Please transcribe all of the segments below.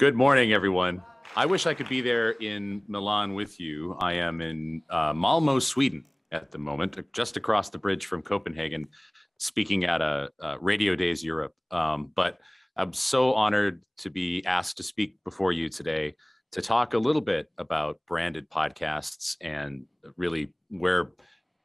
Good morning, everyone. I wish I could be there in Milan with you. I am in uh, Malmo, Sweden at the moment, just across the bridge from Copenhagen, speaking at a, a Radio Days Europe. Um, but I'm so honored to be asked to speak before you today to talk a little bit about branded podcasts and really where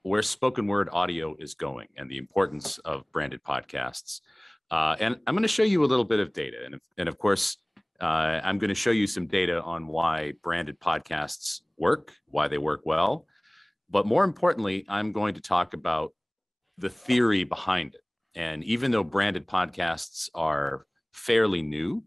where spoken word audio is going and the importance of branded podcasts. Uh, and I'm going to show you a little bit of data, and, and of course uh, I'm going to show you some data on why branded podcasts work, why they work well. But more importantly, I'm going to talk about the theory behind it. And even though branded podcasts are fairly new,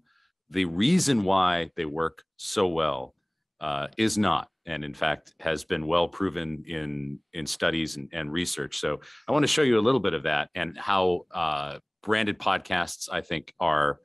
the reason why they work so well uh, is not, and in fact has been well proven in in studies and, and, research. So I want to show you a little bit of that and how uh, branded podcasts I think are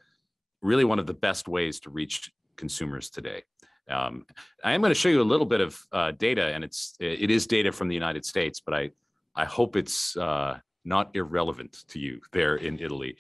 really one of the best ways to reach consumers today. Um, I am going to show you a little bit of uh, data, and it's it is data from the United States, but I I hope it's uh, not irrelevant to you there in Italy.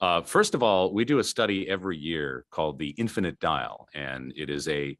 Uh, first of all, we do a study every year called the Infinite Dial, and it is a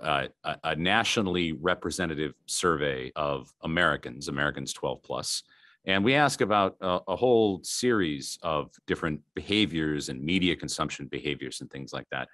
uh, a, a nationally representative survey of Americans, Americans 12 plus, and we ask about a, a, whole series of different behaviors and media consumption behaviors and things like that.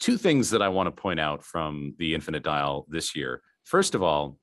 Two things that I want to point out from the Infinite Dial this year. First of all,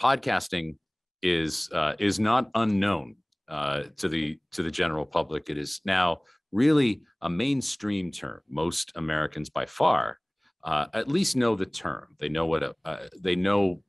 podcasting is uh, is not unknown uh, to the to the general public. It is now really a mainstream term. Most Americans, by far, uh, at least know the term. They know what a, uh, they know.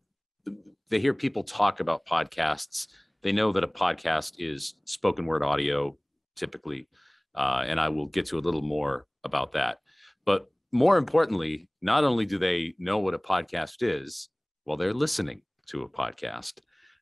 They hear people talk about podcasts they know that a podcast is spoken word audio typically. Uh, and I will get to a little more about that. But more importantly, not only do they know what a podcast is, well, they're listening to a podcast.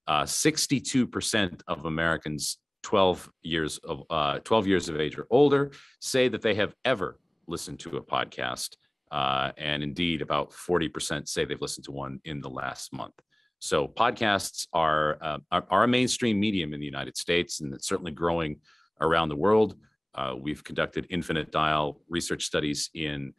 Uh, 62% of Americans 12 years of uh, 12 years of age or older say that they have ever listened to a podcast. Uh, and indeed, about 40% say they've listened to one in the last month. So podcasts are, uh, are, a mainstream medium in the United States, and it's certainly growing around the world. Uh, we've conducted infinite dial research studies in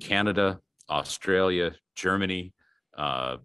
Canada, Australia, Germany, uh,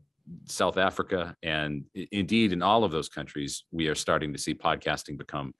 South Africa, and indeed in all of those countries, we are starting to see podcasting become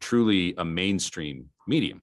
truly a mainstream medium.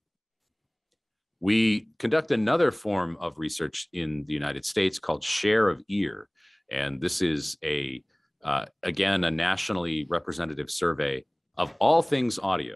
We conduct another form of research in the United States called Share of Ear. And this is a uh, again, a nationally representative survey of all things audio,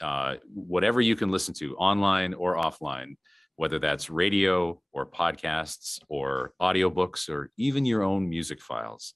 uh, whatever you can listen to online or offline, whether that's radio or podcasts or audiobooks or even your own music files.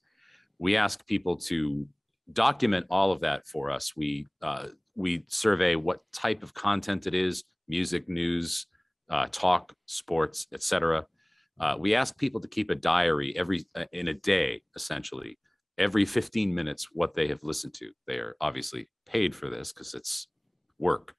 We ask people to document all of that for us. We uh, we survey what type of content it is: music, news, uh, talk, sports, etc. Uh, we ask people to keep a diary every uh, in a day, essentially, every 15 minutes what they have listened to. They are obviously paid for this because it's work.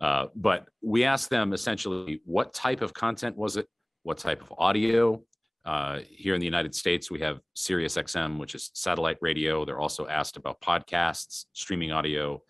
Uh, but we asked them essentially what type of content was it? What type of audio? Uh, here in the United States, we have Sirius XM, which is satellite radio. They're also asked about podcasts, streaming audio,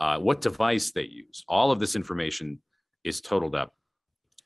uh, what device they use. All of this information is totaled up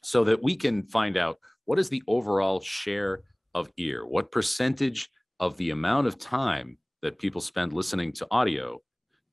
so that we can find out what is the overall share of ear, what percentage of the amount of time that people spend listening to audio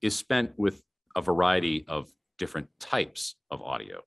is spent with a variety of different types of audio.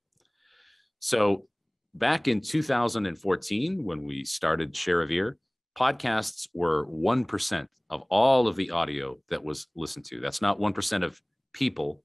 So back in 2014, when we started Share of Ear, podcasts were 1% of all of the audio that was listened to. That's not 1% of people,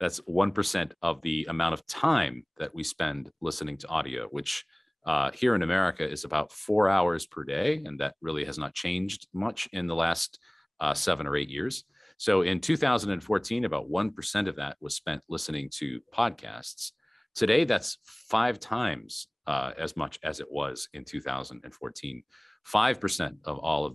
that's 1% of the amount of time that we spend listening to audio, which uh, here in America is about four hours per day, and that really has not changed much in the last uh, seven or eight years. So in 2014, about 1% of that was spent listening to podcasts. Today, that's five times uh, as much as it was in 2014. 5% of all of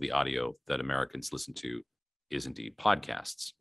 the audio that Americans listen to is indeed podcasts.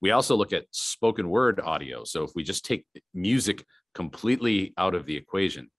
We also look at spoken word audio. So if we just take music completely out of the equation,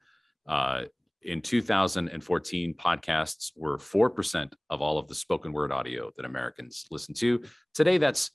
uh, in 2014, podcasts were 4% of all of the spoken word audio that Americans listen to. Today, that's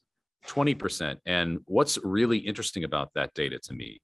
20%. And what's really interesting about that data to me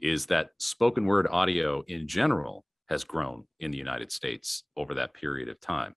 is that spoken word audio in general has grown in the United States over that period of time.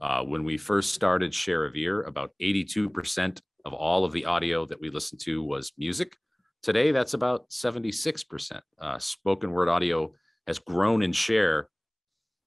Uh, when we first started Share of Ear, about 82% of all of the audio that we listened to was music. Today, that's about 76%. Uh, spoken word audio has grown in share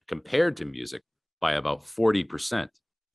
compared to music by about 40%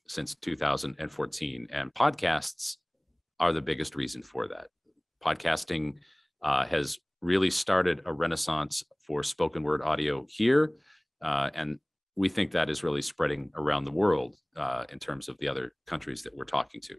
since 2014. And podcasts are the biggest reason for that. Podcasting uh, has really started a renaissance for spoken word audio here. Uh, and we think that is really spreading around the world uh, in terms of the other countries that we're talking to.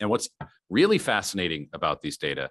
And what's really fascinating about these data,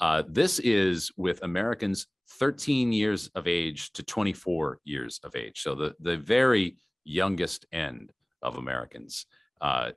uh, this is with Americans 13 years of age to 24 years of age. So the, the very youngest end of Americans. Uh,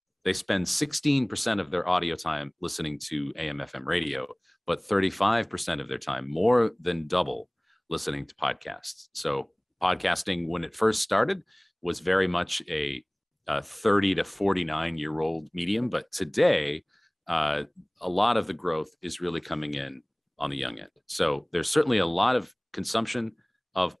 they spend 16% of their audio time listening to AM FM radio, but 35% of their time, more than double, listening to podcasts. So podcasting, when it first started, was very much a, a 30 to 49 year old medium, but today, uh, a lot of the growth is really coming in on the young end. So there's certainly a lot of consumption of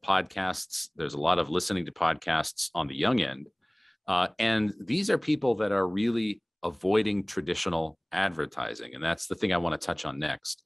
podcasts. There's a lot of listening to podcasts on the young end. Uh, and these are people that are really avoiding traditional advertising. And that's the thing I want to touch on next.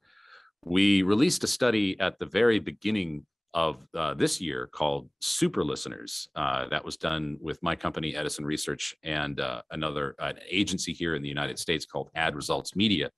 We released a study at the very beginning of uh, this year called Super Listeners. Uh, that was done with my company, Edison Research, and uh, another an agency here in the United States called Ad Results Media.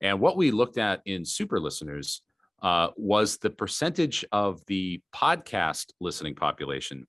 And what we looked at in Super Listeners uh, was the percentage of the podcast listening population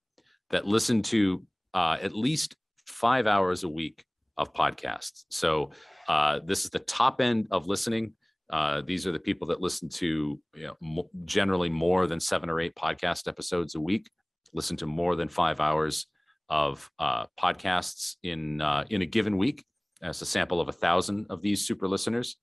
that listened to uh, at least five hours a week of podcasts. So uh, this is the top end of listening. Uh, these are the people that listen to you know, generally more than seven or eight podcast episodes a week, listen to more than five hours of uh, podcasts in uh, in a given week. As a sample of a thousand of these super listeners.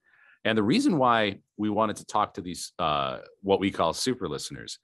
And the reason why we wanted to talk to these, uh, what we call super listeners,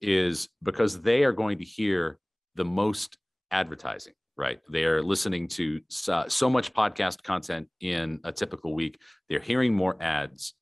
is because they are going to hear the most advertising, right? They are listening to so, so much podcast content in a typical week. They're hearing more ads.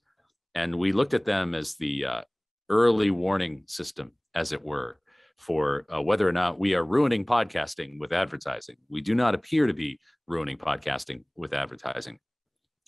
And we looked at them as the uh, early warning system, as it were, for uh, whether or not we are ruining podcasting with advertising. We do not appear to be ruining podcasting with advertising.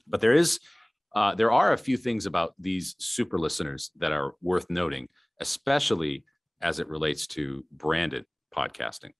But there is uh, there are a few things about these super listeners that are worth noting, especially as it relates to branded podcasting.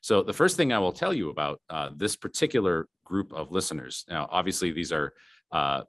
So, the first thing I will tell you about uh, this particular group of listeners now, obviously, these are uh,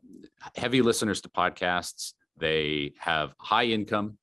heavy listeners to podcasts. They have high income,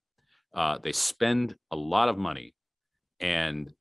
uh, they spend a lot of money, and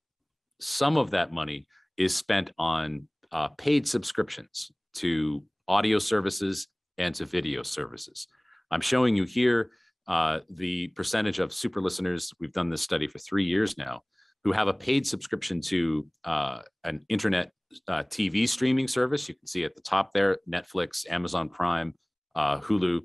some of that money is spent on uh, paid subscriptions to audio services and to video services. I'm showing you here uh, the percentage of super listeners. We've done this study for three years now who have a paid subscription to uh, an internet uh, TV streaming service. You can see at the top there Netflix, Amazon Prime, uh, Hulu.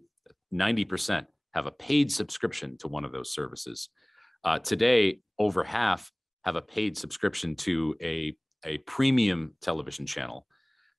90% have a paid subscription to one of those services. Uh, today, over half have a paid subscription to a, a premium television channel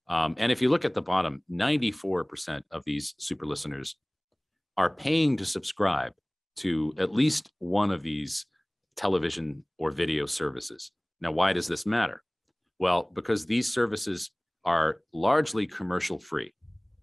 um, and if you look at the bottom, 94% of these super listeners are paying to subscribe to at least one of these television or video services. Now, why does this matter? Well, because these services are largely commercial free.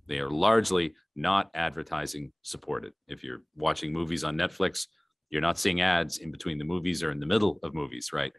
They are largely not advertising supported. If you're watching movies on Netflix, you're not seeing ads in between the movies or in the middle of movies, right?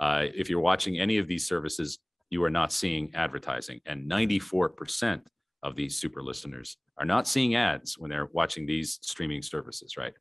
Uh, if you're watching any of these services, you are not seeing advertising. And 94% of these super listeners are not seeing ads when they're watching these streaming services, right?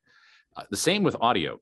Uh, the same with audio.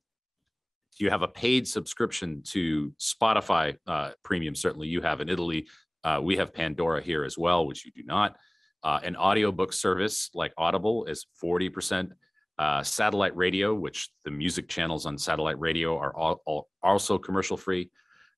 You have a paid subscription to Spotify uh, Premium. Certainly, you have in Italy. Uh, we have Pandora here as well, which you do not. Uh, an audiobook service like Audible is 40%. Uh, satellite radio, which the music channels on satellite radio are all, all also commercial free.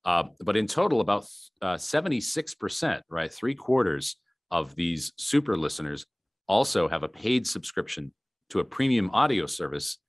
Uh, but in total, about uh, 76%, right, three quarters of these super listeners also have a paid subscription to a premium audio service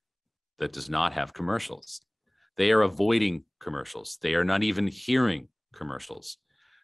that does not have commercials. They are avoiding commercials. They are not even hearing commercials.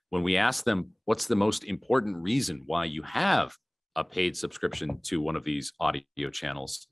When we ask them, what's the most important reason why you have a paid subscription to one of these audio channels?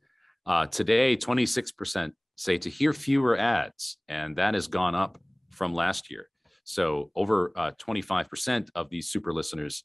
Uh, today, 26% say to hear fewer ads, and that has gone up from last year. So over uh, 25% of these super listeners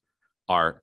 are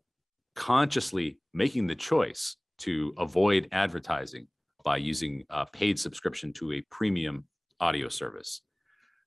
consciously making the choice to avoid advertising by using a paid subscription to a premium audio service.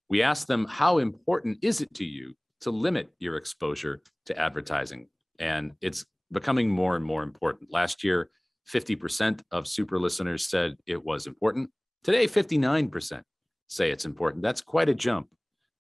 We asked them, how important is it to you to limit your exposure to advertising? And it's becoming more and more important. Last year, 50% of super listeners said it was important. Today, 59% say it's important. That's quite a jump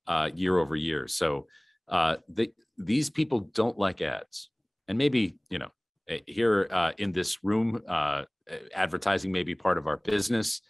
uh, year over year. So uh, they, these people don't like ads. And maybe, you know, eh, here uh, in this room, uh, advertising may be part of our business.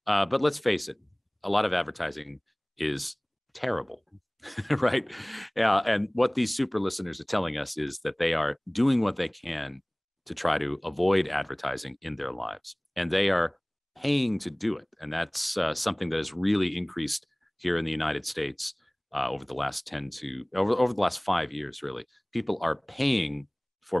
Uh, but let's face it, a lot of advertising is terrible. right. Yeah. And what these super listeners are telling us is that they are doing what they can to try to avoid advertising in their lives. And they are paying to do it. And that's uh, something that has really increased here in the United States uh, over the last 10 to over, over the last five years, really. People are paying for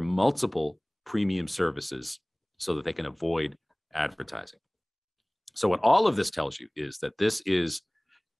multiple premium services so that they can avoid advertising. So, what all of this tells you is that this is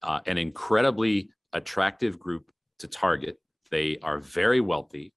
uh, an incredibly attractive group to target. They are very wealthy.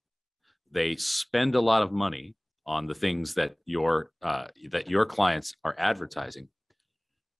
They spend a lot of money on the things that your uh, that your clients are advertising,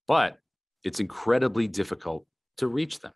but it's incredibly difficult to reach them.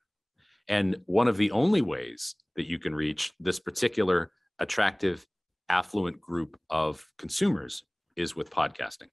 And one of the only ways that you can reach this particular attractive, affluent group of consumers is with podcasting.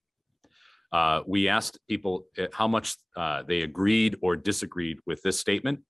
Uh, we asked people uh, how much uh, they agreed or disagreed with this statement.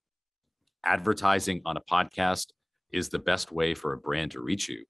Advertising on a podcast is the best way for a brand to reach you.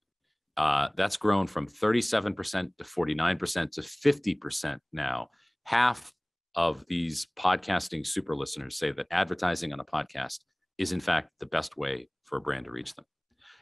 Uh, that's grown from 37% to 49% to 50% now. Half of these podcasting super listeners say that advertising on a podcast is, in fact, the best way for a brand to reach them.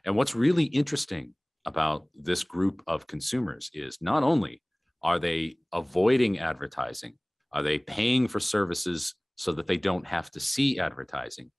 And what's really interesting about this group of consumers is not only are they avoiding advertising, are they paying for services so that they don't have to see advertising?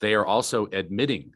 They are also admitting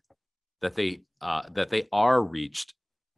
that they uh, that they are reached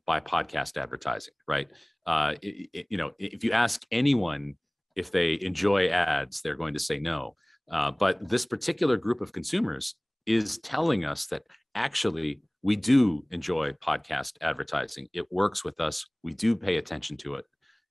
by podcast advertising, right? Uh, it, it, you know, if you ask anyone if they enjoy ads, they're going to say no. Uh, but this particular group of consumers is telling us that actually we do enjoy podcast advertising. It works with us. We do pay attention to it.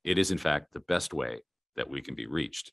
It is, in fact, the best way that we can be reached.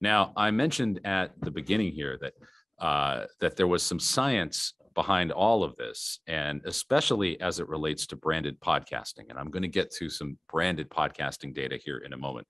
Now, I mentioned at the beginning here that uh, that there was some science behind all of this, and especially as it relates to branded podcasting. And I'm going to get to some branded podcasting data here in a moment.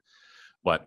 But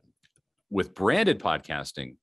with branded podcasting,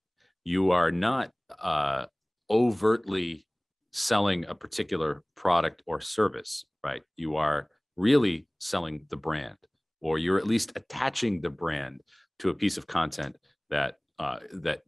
you are not uh, overtly selling a particular product or service, right? You are really selling the brand, or you're at least attaching the brand to a piece of content that uh, that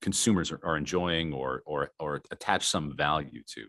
consumers are, are enjoying or or or attach some value to.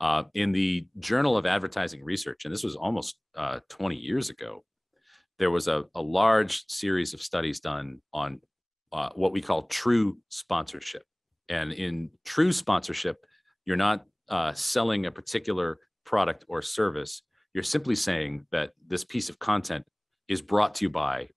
Uh, in the Journal of Advertising Research, and this was almost uh, 20 years ago, there was a, a large series of studies done on uh, what we call true sponsorship. And in true sponsorship, you're not uh, selling a particular product or service. You're simply saying that this piece of content is brought to you by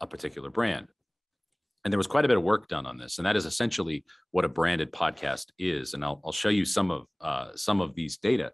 a particular brand. And there was quite a bit of work done on this, and that is essentially what a branded podcast is. And I'll, I'll show you some of uh, some of these data.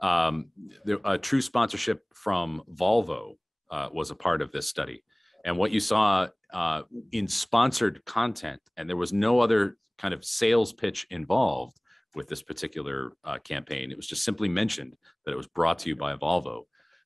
Um, there, a true sponsorship from Volvo uh, was a part of this study, and what you saw uh, in sponsored content, and there was no other kind of sales pitch involved with this particular uh, campaign. It was just simply mentioned that it was brought to you by Volvo.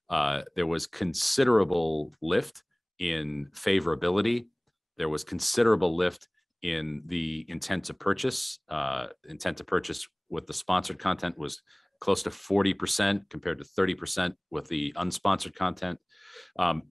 Uh, there was considerable lift in favorability. There was considerable lift in the intent to purchase. Uh, intent to purchase with the sponsored content was close to 40% compared to 30% with the unsponsored content. Um,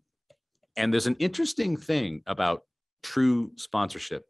and there's an interesting thing about true sponsorship.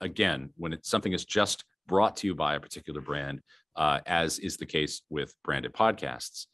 Again, when it's something is just brought to you by a particular brand, uh, as is the case with branded podcasts.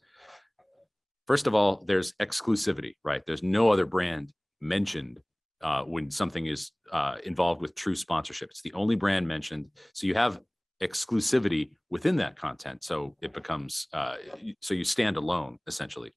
First of all, there's exclusivity, right? There's no other brand mentioned uh, when something is uh, involved with true sponsorship. It's the only brand mentioned. So you have exclusivity within that content. So it becomes, uh, so you stand alone essentially.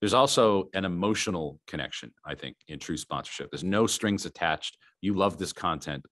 There's also an emotional connection, I think, in true sponsorship. There's no strings attached. You love this content.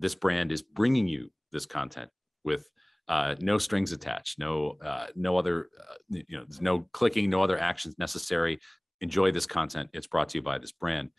this brand is bringing you this content with uh, no strings attached, no uh, no other uh, you know there's no clicking, no other actions necessary. Enjoy this content. It's brought to you by this brand,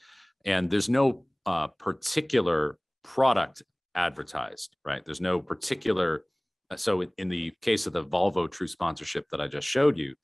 and there's no uh, particular product advertised, right? There's no particular. uh, So in the case of the Volvo True sponsorship that I just showed you,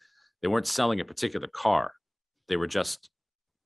they weren't selling a particular car. They were just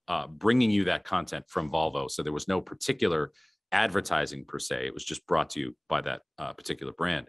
uh, bringing you that content from Volvo. So there was no particular advertising per se. It was just brought to you by that particular brand.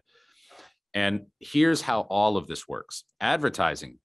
And here's how all of this works advertising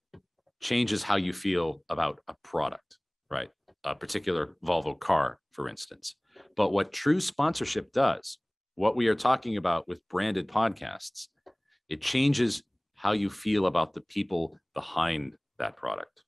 changes how you feel about a product, right? A particular Volvo car, for instance. But what true sponsorship does, what we are talking about with branded podcasts, it changes how you feel about the people behind that product.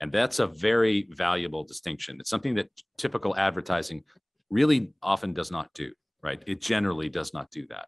And that's a very valuable distinction. It's something that typical advertising really often does not do, right? It generally does not do that.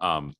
Um,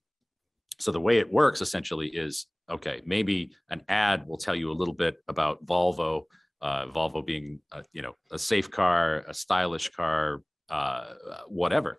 so the way it works essentially is okay, maybe an ad will tell you a little bit about Volvo, uh, Volvo being, a, you know, a safe car, a stylish car, uh, whatever.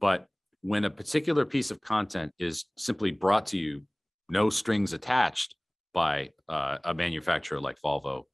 But when a particular piece of content is simply brought to you, no strings attached by uh, a manufacturer like Volvo,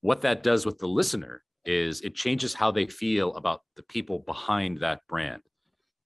what that does with the listener is it changes how they feel about the people behind that brand.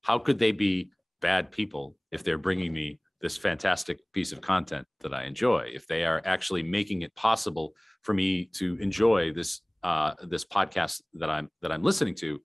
How could they be bad people if they're bringing me this fantastic piece of content that I enjoy? If they are actually making it possible for me to enjoy this uh, this podcast that I'm that I'm listening to,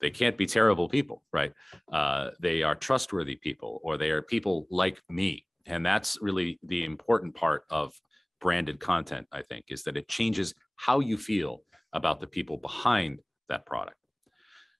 they can't be terrible people, right? Uh, they are trustworthy people, or they are people like me, and that's really the important part of branded content. I think is that it changes how you feel about the people behind that product.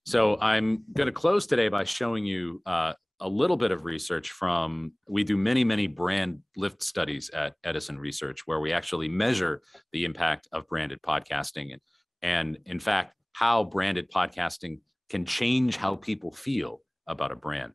So I'm going to close today by showing you uh, a little bit of research from, we do many, many brand lift studies at Edison Research where we actually measure the impact of branded podcasting and, and in fact, how branded podcasting can change how people feel about a brand.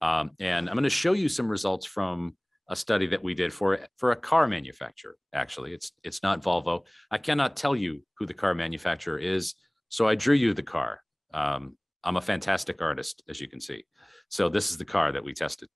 Um, and I'm going to show you some results from a study that we did for for a car manufacturer. Actually, it's it's not Volvo. I cannot tell you who the car manufacturer is, so I drew you the car. Um, I'm a fantastic artist, as you can see. So this is the car that we tested.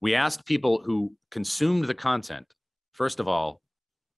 We asked people who consumed the content. First of all,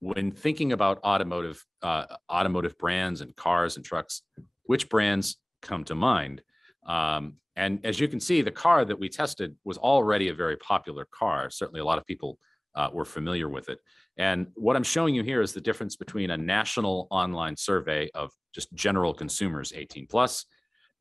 when thinking about automotive uh, automotive brands and cars and trucks, which brands come to mind? Um, and as you can see, the car that we tested was already a very popular car. Certainly, a lot of people uh, were familiar with it. And what I'm showing you here is the difference between a national online survey of just general consumers 18 plus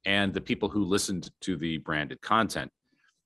and the people who listened to the branded content.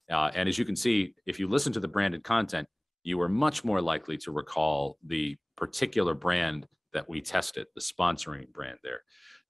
Uh, and as you can see, if you listen to the branded content, you are much more likely to recall the particular brand that we tested, the sponsoring brand there.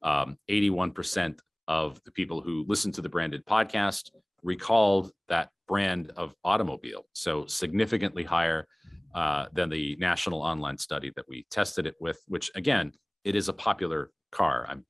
Um, 81% of the people who listened to the branded podcast recalled that brand of automobile. So significantly higher uh, than the national online study that we tested it with, which again, it is a popular car. I'm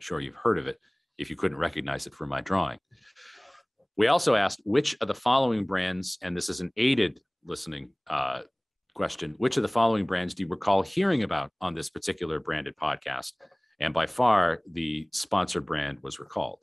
sure you've heard of it if you couldn't recognize it from my drawing. We also asked which of the following brands, and this is an aided listening uh, question, which of the following brands do you recall hearing about on this particular branded podcast? And by far, the sponsored brand was recalled.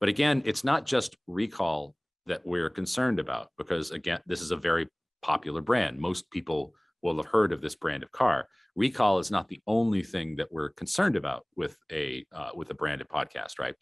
But again, it's not just recall that we're concerned about, because again, this is a very popular brand. Most people will have heard of this brand of car. Recall is not the only thing that we're concerned about with a uh, with a branded podcast, right?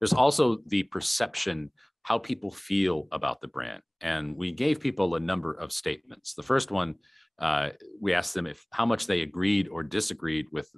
There's also the perception how people feel about the brand, and we gave people a number of statements. The first one, uh, we asked them if how much they agreed or disagreed with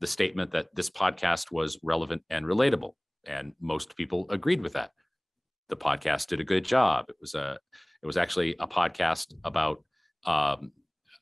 the statement that this podcast was relevant and relatable, and most people agreed with that. The podcast did a good job. It was a it was actually a podcast about um,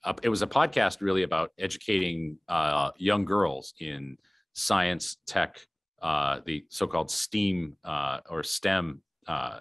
uh, it was a podcast really about educating uh, young girls in science, tech, uh, the so-called STEAM uh, or STEM uh,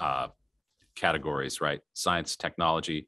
uh, categories, right? Science, technology,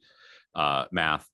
math,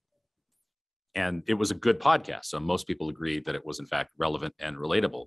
and it was a good podcast. So most people agreed that it was in fact relevant and relatable.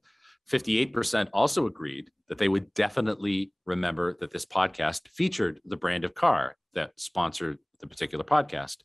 58% also agreed that they would definitely remember that this podcast featured the brand of car that sponsored the particular podcast.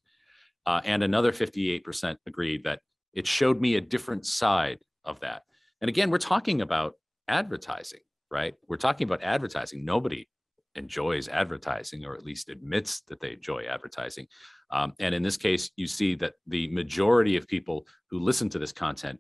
Uh, and another 58% agreed that it showed me a different side of that. And again, we're talking about advertising. right? We're talking about advertising. Nobody enjoys advertising, or at least admits that they enjoy advertising. Um, and in this case, you see that the majority of people who listen to this content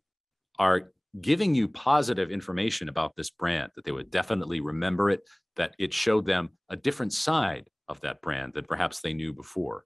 are giving you positive information about this brand, that they would definitely remember it, that it showed them a different side of that brand than perhaps they knew before.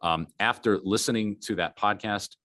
Um, after listening to that podcast,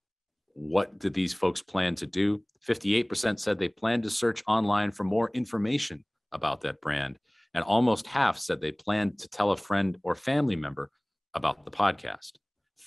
what did these folks plan to do? 58% said they plan to search online for more information about that brand. And almost half said they planned to tell a friend or family member about the podcast.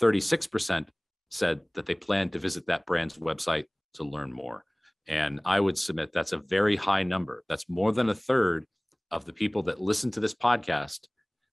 36% said that they planned to visit that brand's website to learn more. And I would submit that's a very high number. That's more than a third of the people that listen to this podcast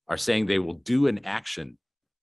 are saying they will do an action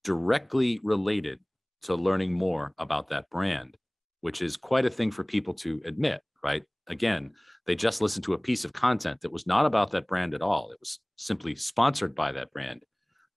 directly related to learning more about that brand, which is quite a thing for people to admit, right? Again, they just listened to a piece of content that was not about that brand at all. It was simply sponsored by that brand.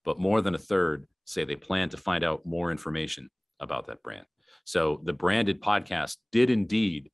But more than a third say they plan to find out more information about that brand. So the branded podcast did indeed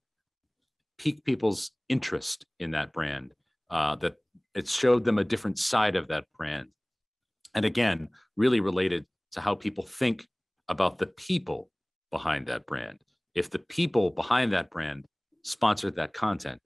pique people's interest in that brand, uh, that it showed them a different side of that brand. And again, really related to how people think about the people behind that brand. If the people behind that brand sponsored that content,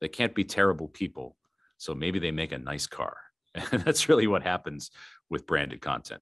they can't be terrible people. So maybe they make a nice car. And that's really what happens with branded content.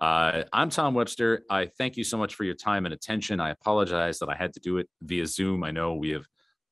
Uh, I'm Tom Webster. I thank you so much for your time and attention. I apologize that I had to do it via Zoom. I know we have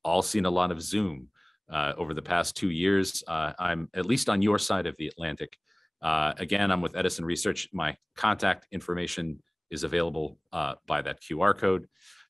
all seen a lot of Zoom uh, over the past two years. Uh, I'm at least on your side of the Atlantic. Uh, again, I'm with Edison Research. My contact information is available uh, by that QR code.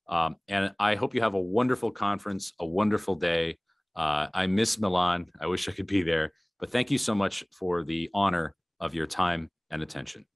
Um, and I hope you have a wonderful conference, a wonderful day. Uh, I miss Milan. I wish I could be there. But thank you so much for the honor of your time and attention.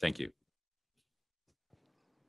Thank you.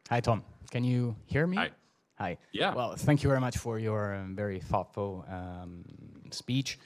Hi, Tom. Can you hear me? Hi. Hi. Yeah. Well, thank you very much for your um, very thoughtful um, speech,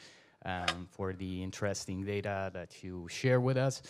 um, for the interesting data that you share with us.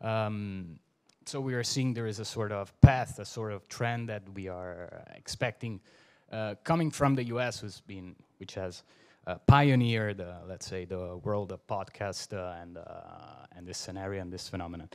Um, so we are seeing there is a sort of path, a sort of trend that we are expecting uh, coming from the U.S., who's been, which has uh, pioneered, uh, let's say, the world of podcast uh, and uh, and this scenario and this phenomenon.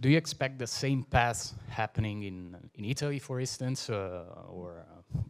Do you expect the same path happening in in Italy, for instance, uh, or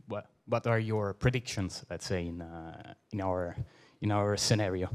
what? What are your predictions? Let's say in in our in our scenario.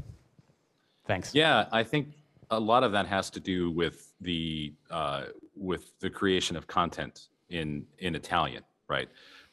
Thanks. Yeah, I think a lot of that has to do with the with the creation of content in in Italian, right?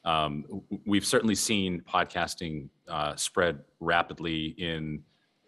Um, we've certainly seen podcasting uh, spread rapidly in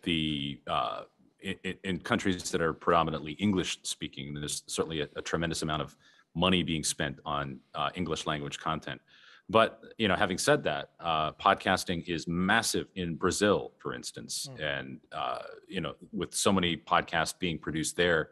the uh, in, in, countries that are predominantly English speaking. There's certainly a, a tremendous amount of money being spent on uh, English language content. But you know, having said that, uh, podcasting is massive in Brazil, for instance, mm. and uh, you know, with so many podcasts being produced there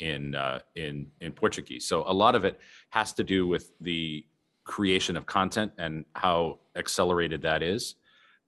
in uh, in in Portuguese. So a lot of it has to do with the creation of content and how accelerated that is.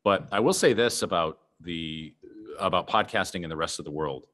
But I will say this about the about podcasting in the rest of the world.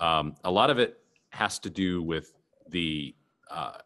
Um, a lot of it has to do with the uh,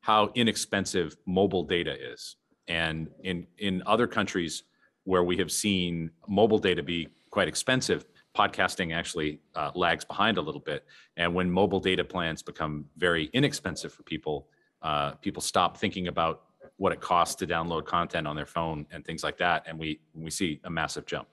how inexpensive mobile data is, and in in other countries where we have seen mobile data be quite expensive, podcasting actually uh, lags behind a little bit. And when mobile data plans become very inexpensive for people, uh, people stop thinking about what it costs to download content on their phone and things like that and we we see a massive jump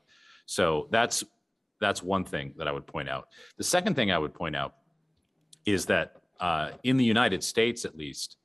so that's that's one thing that i would point out the second thing i would point out is that uh, in the united states at least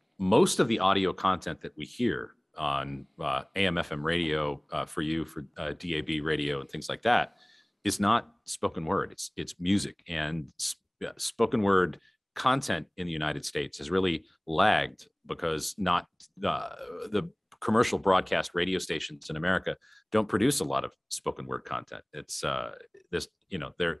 most of the audio content that we hear on uh, am fm radio uh, for you for uh, dab radio and things like that is not spoken word it's it's music and sp- spoken word content in the united states has really lagged because not uh, the commercial broadcast radio stations in America don't produce a lot of spoken word content. It's uh, this, you know, there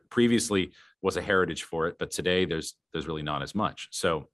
previously was a heritage for it, but today there's there's really not as much. So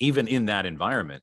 even in that environment,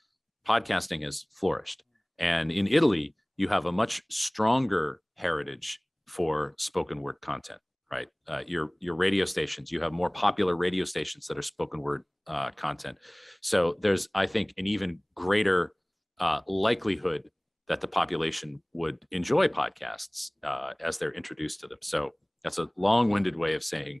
podcasting has flourished. And in Italy, you have a much stronger heritage for spoken word content right? Uh, your your radio stations, you have more popular radio stations that are spoken word uh, content. So there's, I think, an even greater uh, likelihood that the population would enjoy podcasts uh, as they're introduced to them. So That's a long-winded way of saying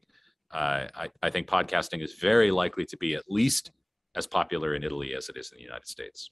uh, I, I think podcasting is very likely to be at least as popular in Italy as it is in the United States.